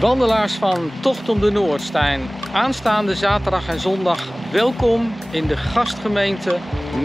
Wandelaars van Tocht om de Noord zijn aanstaande zaterdag en zondag welkom in de gastgemeente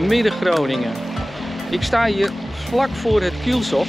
Midden-Groningen. Ik sta hier vlak voor het Kielzog,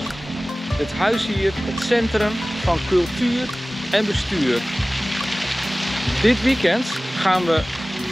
het huis hier, het centrum van cultuur en bestuur. Dit weekend gaan we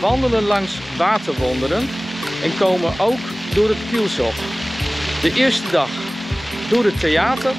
wandelen langs waterwonderen en komen ook door het Kielzog. De eerste dag door het theater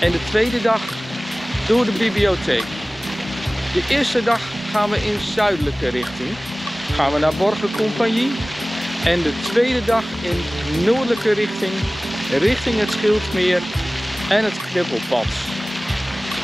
en de tweede dag door de bibliotheek. De eerste dag gaan we in zuidelijke richting. Gaan we naar Borgencompagnie. En de tweede dag in noordelijke richting, richting het Schildmeer en het Knippelpad.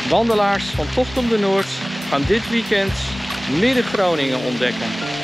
Wandelaars van Tocht om de Noord gaan dit weekend Midden-Groningen ontdekken.